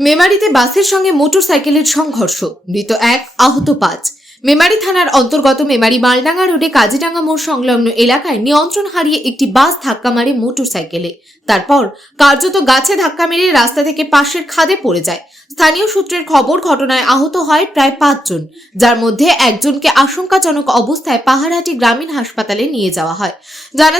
মেমারিতে বাসের সঙ্গে মোটরসাইকেলের সংঘর্ষ মৃত এক আহত পাঁচ। মেমারি থানার অন্তর্গত মেমারি মালডাঙ্গা রোডে কাজিডাঙ্গা মোড় সংলগ্ন এলাকায় নিয়ন্ত্রণ হারিয়ে একটি বাস ধাক্কা মারে মোটর সাইকেলে তারপর কার্যত গাছে ধাক্কা মেরে রাস্তা থেকে পাশের খাদে পড়ে যায়। স্থানীয় সূত্রের খবর, ঘটনায় আহত হয় প্রায় পাঁচজন, যার মধ্যে একজনকে আশঙ্কাজনক অবস্থায় পাহাড়হাটি গ্রামীণ হাসপাতালে নিয়ে যাওয়া হয়। জানা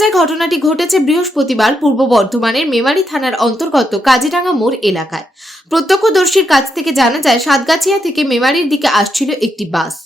যায়, ঘটনাটি ঘটেছে বৃহস্পতিবার পূর্ব বর্ধমানের মেমারি থানার অন্তর্গত কাজিডাঙ্গা মোড় এলাকায়। প্রত্যক্ষদর্শীর কাছ থেকে জানা যায়, সাতগাছিয়া থেকে মেমারির দিকে আসছিল একটি বাস।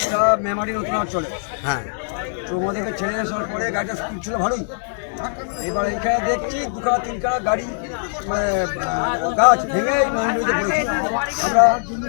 এটা মেমারি নতুন চলে। হ্যাঁ। তো ছেড়ে আসার পরে গাড়িটা স্পিড ছিল ভালোই। এবার দেখছি দুখানা তিনখানা গাড়ি মানে গাছ ভেঙে এই নদীতে আমরা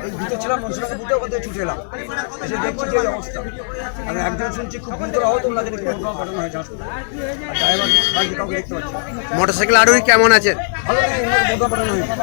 এই ভিতরে ছিলাম মনসুরাকে বুঝতে ওখান থেকে ছুটে এলাম। এসে দেখছি যে অবস্থা। আর একজন শুনছি খুব গুরুতর আহত ওনাকে ঘটনা হয়েছে ড্রাইভার বাইকে কাউকে দেখতে পাচ্ছি না। মোটরসাইকেল আরোহী কেমন আছে? ভালো পাঠানো হয়েছে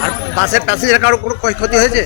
আর বাসের প্যাসেঞ্জার কারও কোনো ক্ষয়ক্ষতি হয়েছে?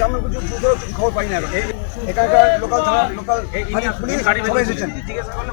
খবর পাই না এখন। এই- এখানকার লোকাল থানা লোকাল মানে পুলিশ সবাই এসেছেন।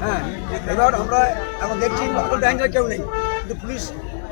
হ্যাঁ এবার আমরা এখন দেখছি লোকাল ড্যাঙ্গার কেউ নেই কিন্তু পুলিশ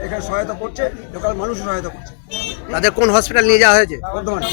এখানে সহায়তা করছে লোকাল মানুষ সহায়তা করছে। তাদের কোন হসপিটাল নিয়ে যাওয়া হয়েছে? বর্ধমানে।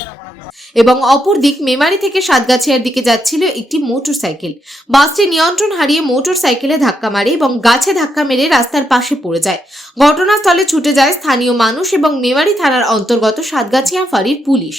এবং অপর দিক মেমারি থেকে সাতগাছিয়ার দিকে যাচ্ছিল একটি মোটরসাইকেল। বাসটি নিয়ন্ত্রণ হারিয়ে মোটরসাইকেলে ধাক্কা মারে এবং গাছে ধাক্কা মেরে রাস্তার পাশে পড়ে যায়। ঘটনাস্থলে ছুটে যায় স্থানীয় মানুষ এবং মেমারি থানার অন্তর্গত সাতগাছিয়া ফাঁড়ির পুলিশ।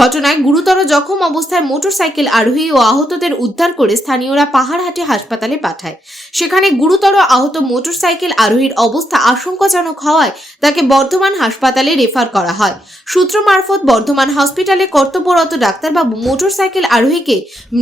ঘটনায় গুরুতর জখম অবস্থায় মোটরসাইকেল আরোহী ও আহতদের উদ্ধার করে স্থানীয়রা পাহাড়হাটি হাসপাতালে পাঠায়। সেখানে গুরুতর আহত মোটরসাইকেল আরোহীর অবস্থা আশঙ্কাজনক হওয়ায় তাকে বর্ধমান হাসপাতালে রেফার করা হয়। সূত্র মারফত বর্ধমান হসপিটালে কর্তব্যরত ডাক্তারবাবু মোটরসাইকেল আরোহীকে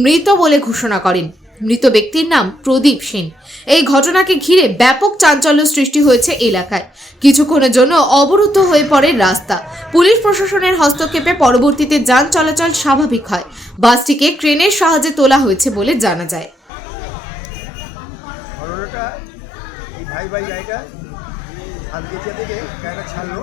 মৃত বলে ঘোষণা করেন। মৃত ব্যক্তির নাম প্রদীপ সেন। এই ঘটনাকে ঘিরে ব্যাপক চাঞ্চল্য সৃষ্টি হয়েছে এলাকায়। কিছুক্ষণের জন্য অবরুদ্ধ হয়ে পড়ে রাস্তা। পুলিশ প্রশাসনের হস্তক্ষেপে পরবর্তীতে যান চলাচল স্বাভাবিক হয়। বাসটিকে ক্রেনের সাহায্যে তোলা হয়েছে বলে জানা যায়। সাতগেছিয়া থেকে গাড়িটা ছাড়লো।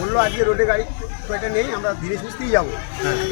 বলল আজকে রোডে গাড়ি একটা নেই আমরা ধীরে সুস্থেই যাব।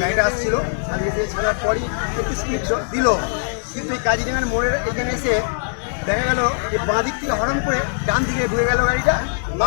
গাড়িটা আসছিল সাতগেছিয়া ছাড়ার পরই একটু স্পিড দিল। কিন্তু এই কাজিডাঙ্গার মোড়ের এখানে এসে দেখা গেল যে বাঁ দিক থেকে হরন করে ডান দিকে ঢুকে গেল গাড়িটা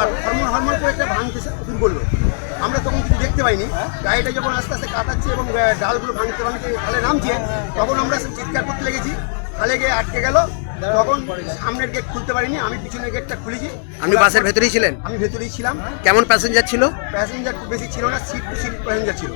আর হরমোন হরমোন করে একটা ভাঙতে শুরু করল। আমরা তখন কিছু দেখতে পাইনি। গাড়িটা যখন আস্তে আস্তে কাটাচ্ছে এবং ডালগুলো ভাঙতে ভাঙতে খালে নামছে তখন আমরা চিৎকার করতে লেগেছি। খালে গিয়ে আটকে গেল তখন সামনের গেট খুলতে পারিনি আমি পিছনের গেটটা খুলেছি। আপনি বাসের ভেতরেই ছিলেন? আমি ভেতরেই ছিলাম। কেমন প্যাসেঞ্জার ছিল? প্যাসেঞ্জার খুব বেশি ছিল না সিট টু সিট প্যাসেঞ্জার ছিল।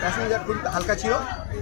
প্যাসেঞ্জার খুব হালকা ছিল।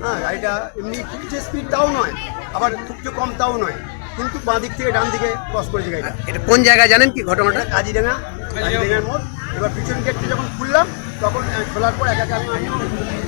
হ্যাঁ গাড়িটা এমনি খুব যে স্পিড তাও নয় আবার খুব যে কম তাও নয়। কিন্তু বাঁ দিক থেকে ডান দিকে ক্রস করেছে গাড়িটা। এটা কোন জায়গায় জানেন কি ঘটনাটা? কাজিডাঙ্গা কাজিডাঙ্গার মোড়। এবার পিছন গেটটা যখন খুললাম তখন খোলার পর একা একা আমি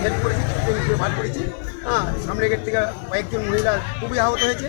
হেল্প করেছি টিপে বার করেছি। হ্যাঁ সামনের গেট থেকে কয়েকজন মহিলা খুবই আহত হয়েছে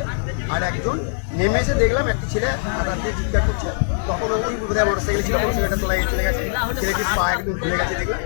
আর একজন নেমে এসে দেখলাম একটি ছেলে হাতার দিয়ে চিৎকার করছে। তখন ওই বোধহয় মোটর সাইকেল ছিল মোটর সাইকেলটা তোলা চলে গেছে। ছেলেটির পা একদম খুলে গেছে দেখলাম।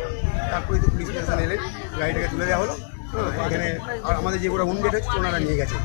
তারপরে তো পুলিশ স্টেশন এলেন গাড়িটাকে তুলে দেওয়া হলো। হ্যাঁ এখানে আর আমাদের যেগুলো গেট হচ্ছে ওনারা নিয়ে গেছে?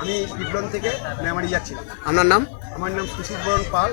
আমি বিপ্লন থেকে মেমারি যাচ্ছিলাম। আপনার নাম? আমার নাম সুশীল বরণ পাল।